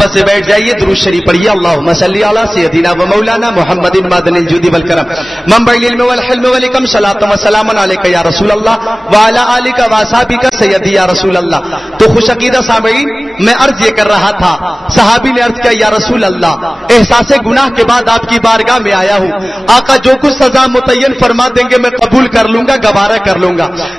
मोहब्बत से बैठ जाइए दुरू शरीफ पढ़िए। अल्लाह मसली अला सैयदीना व मौलाना मोहम्मद मदनिल जुदी वल करम। मंबई इल्म वल हिल्म वल कम सलात व सलाम अलैका या रसूल अल्लाह व अला का व का सैयदी या रसूल अल्लाह तो खुश अकीदा सामीन मैं अर्ज़ ये कर रहा था, सहाबी ने अर्ज़ किया, या रसूल अल्लाह एहसास गुनाह के बाद आपकी बारगाह में आया हूँ। आका, जो कुछ सजा मुतयन फरमा देंगे, मैं कबूल कर लूँगा, गवारा कर लूँगा।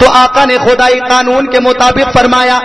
तो आका ने खुदाई कानून के मुताबिक फरमाया,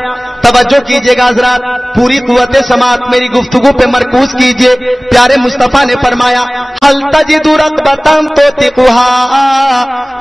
तवज्जो कीजिएगा हजरात, पूरी कुत समात मेरी गुफ्तगु पे मरकूज कीजिए। प्यारे मुस्तफ़ा ने फरमाया, हल तजिदु रकबतम तो तिकुहा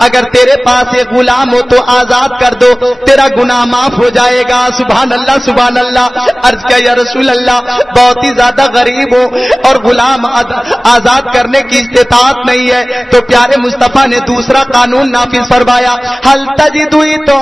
अगर तेरे पास एक गुलाम हो तो आज़ाद कर दो, तेरा गुनाह माफ़ हो जाएगा। सुबह अल्लाह सुबह अल्लाह अर्ज़ किया रसूल अल्लाह बहुत ही ज़्यादा गरीब हो और गुलाम आज़ाद करने की इस्तात नहीं है। तो प्यारे मुस्तफ़ा ने दूसरा कानून नाफिज फरमाया, हल तजिदु तो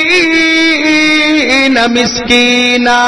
सिद्दीन मिस्कीना।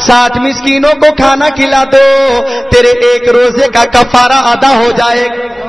साठ मिस्कीनों को खाना खिला दो, तेरे एक रोज़े का कफारा अदा हो जाएगा।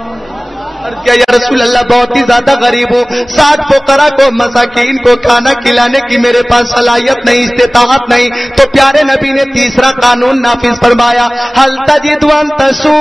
क्या, या रसूल अल्लाह बहुत ही ज़्यादा गरीब हो। सात पोकरा को, मसाकिन को खाना खिलाने की मेरे पास सलाहियत नहीं इस्तात नहीं। तो प्यारे नबी ने तीसरा कानून नाफिज फरमाया हलता जिदवान तसू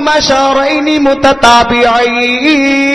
मशरैनी मुतताबिईन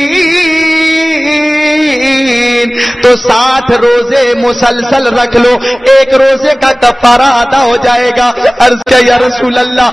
तो साठ रोज़े मुसलसल रख लो। एक रोज़े का कफारा अदा हो जाएगा। अर्ज़ या रसूल अल्लाह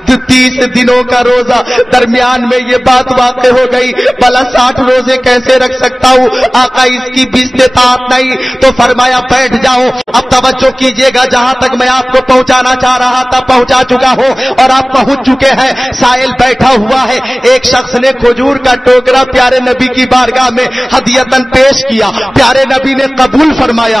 तीस दिनों का रोजा दरमियान में ये बात वाक़ हो गई, भला साठ रोज़े कैसे रख सकता हूँ? आका इसकी भी इस्तात नहीं तो फरमाया, बैठ जाओ। अब तवज्जो कीजिएगा, जहाँ तक मैं आपको पहुंचाना चाह रहा था, पहुँचा चुका हूँ, और आप पहुँच चुके हैं। साहिल बैठा हुआ है। एक शख्स ने खजूर का टोकरा प्यारे नबी की बारगाह में हदियतन पेश किया। प्यारे नबी ने कबूल फरमाया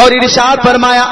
और इरशाद फरमाया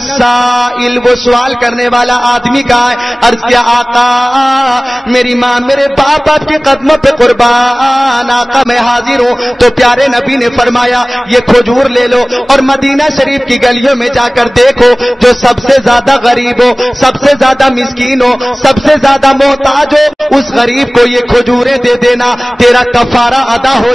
साइल? वो सवाल करने वाला आदमी का है? अर्ज़ किया, आका, मेरी माँ मेरे बाप आपके कदमों पे कुर्बान, आका, मैं हाजिर हूँ। तो प्यारे नबी ने फरमाया, ये खजूर ले लो और मदीना शरीफ की गलियों में जाकर देखो, जो सबसे ज़्यादा गरीब हो, सबसे ज़्यादा मिस्कीन हो, सबसे ज़्यादा मोहताज हो, उस गरीब को ये खजूरें दे देना, तेरा कफारा अदा हो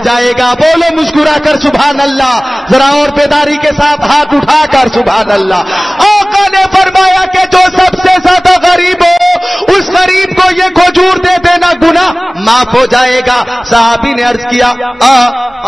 जाएगा। बोलो मुस्कुरा कर सुबह अल्लाह। जरा और बेदारी के साथ हाथ उठाकर सुबह अल्लाह औका ने फरमाया कि जो सबसे ज़्यादा गरीब हो, उस गरीब को ये खजूर दे। देना गुना माफ़ हो जाएगा। साहबी ने अर्ज़ किया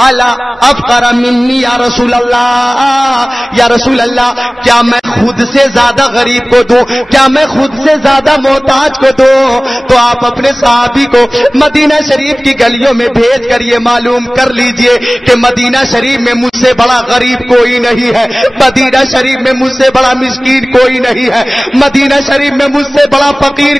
आला अफकरा मिन्नी या रसूल अल्लाह या रसूल अल्लाह क्या मैं खुद से ज़्यादा गरीब को दूँ? क्या मैं खुद से ज़्यादा मोहताज को दूँ? तो आप अपने साहबी को मदीना शरीफ की गलियों में भेज कर ये मालूम कर लीजिए कि मदीना शरीफ में मुझसे बड़ा गरीब कोई नहीं है। मदीना शरीफ में मुझसे बड़ा मिस्कीन कोई नहीं है। मदीना शरीफ में मुझसे बड़ा फकीर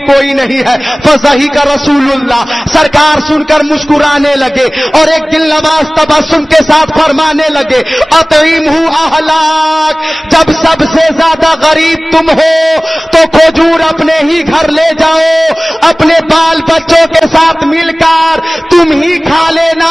कोई नहीं है। फजही का रसूलुल्लाह, सरकार सुनकर मुस्कुराने लगे और एक दिल नवाज़ तबसुम के साथ फरमाने लगे अतईम हूँ अहलाक, जब सबसे ज़्यादा गरीब तुम हो तो खजूर अपने ही घर ले जाओ, अपने बाल बच्चों के साथ मिलकर तुम ही खा लेना,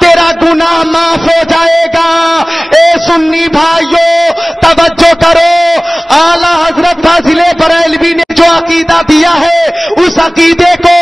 तेरा गुनाह माफ़ हो जाएगा। ए सुन्नी भाइयों, तवज्जो करो, आला हज़रत फाजिले बरेलवी ने जो अकीदा दिया है, उस अकीदे को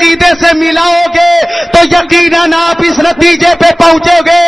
अकीदे से मिलाओगे तो यकीन आप इस नतीजे पे पहुंचोगे।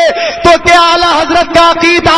तो क्या आला हज़रत का अकीदा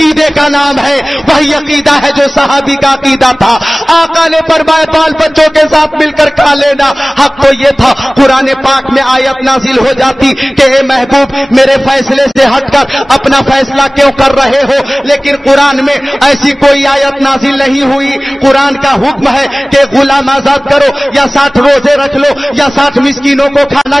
अकीदे का नाम है, वही अकीदा है जो सहाबी का अकीदा था। आका ने फरमाए बाल बच्चों के साथ मिलकर खा लेना। हक तो ये था पुराने पाक में आयत नाजिल हो जाती कि महबूब, मेरे फैसले से हटकर अपना फैसला क्यों कर रहे हो? लेकिन कुरान में ऐसी कोई आयत नाजिल नहीं हुई। कुरान का हुक्म है कि, गुलाम आज़ाद करो, या साठ रोज़े रख लो, या साठ मिस्कीनों को खाना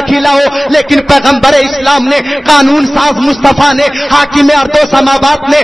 खिलाओ। लेकिन पैगंबर इस्लाम ने, कानून साज मुस्तफ़ा ने, हाकिम अर्दो समाबाद ने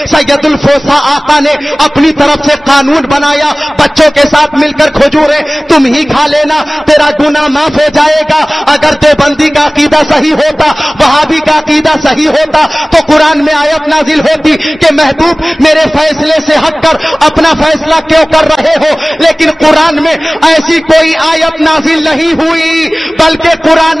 सैयदुल फोसा आका ने अपनी तरफ़ से कानून बनाया, बच्चों के साथ मिलकर खजूरे तुम ही खा लेना, तेरा गुना माफ़ हो जाएगा, अगर देवबंदी का अकीदा सही होता, वहाबी का अकीदा सही होता तो कुरान में आयत नाजिल होती कि महबूब, मेरे फैसले से हटकर अपना फैसला क्यों कर रहे हो? लेकिन कुरान में ऐसी कोई आयत नाजिल नहीं हुई। बल्कि कुरान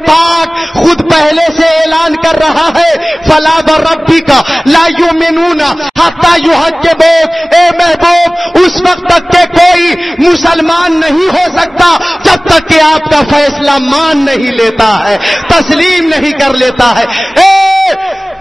पाक खुद पहले से ऐलान कर रहा है। फला व रब्बी का लायु मिनूना हत्ता यू हक के बोध ए महबूब, उस वक्त तक के कोई मुसलमान नहीं हो सकता, जब तक कि आपका फैसला मान नहीं लेता है, तस्लीम नहीं कर लेता है। ए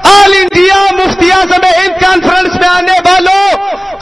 ऑल इंडिया तमाम मुफ्ती आज़म हिंद कॉन्फ्रेंस में आने वालों,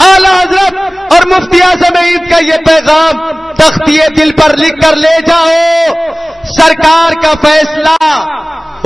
आला हज़रत और मुफ्ती आज़म हिंद का ये पैगाम तख्ती दिल पर लिख कर ले जाओ। सरकार का फैसला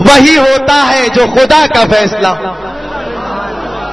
वही होता है जो खुदा का फैसला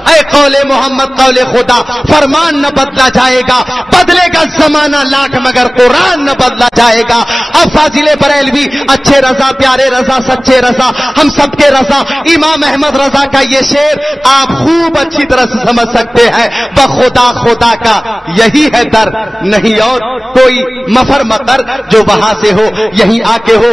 ऐ कौले मोहम्मद, कौले खुदा। फरमान न बदला जाएगा। बदलेगा जमाना लाख, मगर कुरान न बदला जाएगा। अब फाजिले बरेलवी, अच्छे रजा, प्यारे रजा, सच्चे रजा, हम सबके रजा। इमाम अहमद रजा का ये शेर आप खूब अच्छी तरह से समझ सकते हैं। बखुदा खुदा का यही है दर, नहीं और कोई मफर मकर जो वहाँ से हो, यहीं आके हो,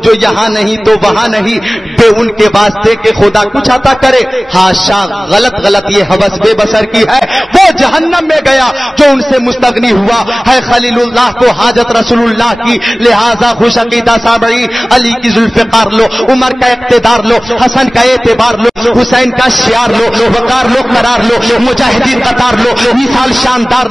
जो यहाँ नहीं तो वहाँ नहीं। बे उनके वास्ते के खुदा कुछ आता करे। हाशा गलत गलत ये हवस, बेबसर की है। वो जहन्नम में गया, जो उनसे मुस्तगनी हुआ। है खलीलुल्लाह को हाजत रसूलुल्लाह की। लिहाजा खुश अकीदा साबरी, अली की जुल्फिकार लो, उमर का इकतेदार लो, हसन का एतबार लो, हुसैन का शियार लो, वकार लो, करार लो, मुजाहिदीन कतार लो, मिसाल शानदार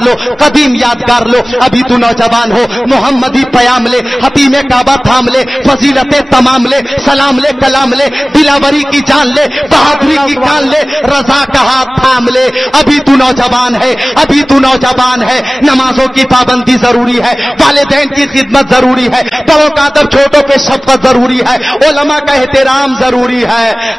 लो, कदीम यादगार लो। अभी तू नौजवान हो, मोहम्मदी पयाम ले, हतीम काबा थाम ले, फजीलते तमाम ले, सलाम ले, कलाम ले दिलावरी की जान ले, बहादुरी की जान ले, रजा का हाथ थाम ले। अभी तू नौजवान है, अभी तू नौजवान है। नमाजों की पाबंदी ज़रूरी है, वालदेन की खिदमत ज़रूरी है, बड़ों का अदब छोटों के शफकत ज़रूरी है, ओलमा का एहतराम ज़रूरी है।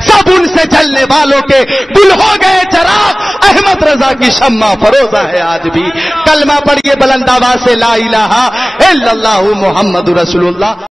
सब उनसे चलने वालों के गुल हो गए चराग अहमद रजा की शम्मा फरोजा है आज भी। कलमा पढ़िए बुलंदाबाद से, ला इलाहा मोहम्मद रसूलुल्लाह।